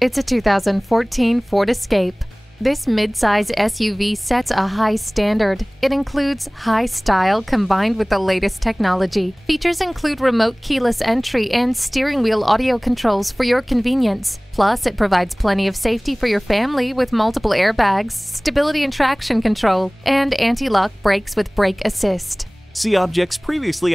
It's a 2014 Ford Escape. This midsize SUV sets a high standard. It includes high style combined with the latest technology. Features include remote keyless entry and steering wheel audio controls for your convenience. Plus, it provides plenty of safety for your family with multiple airbags, stability and traction control, and anti-lock brakes with brake assist. See objects previously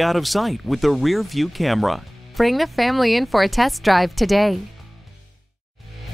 out of sight with the rear view camera. Bring the family in for a test drive today.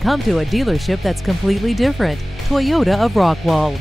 Come to a dealership that's completely different. Toyota of Rockwall.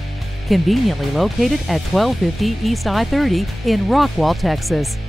Conveniently located at 1250 East I 30 in Rockwall, Texas.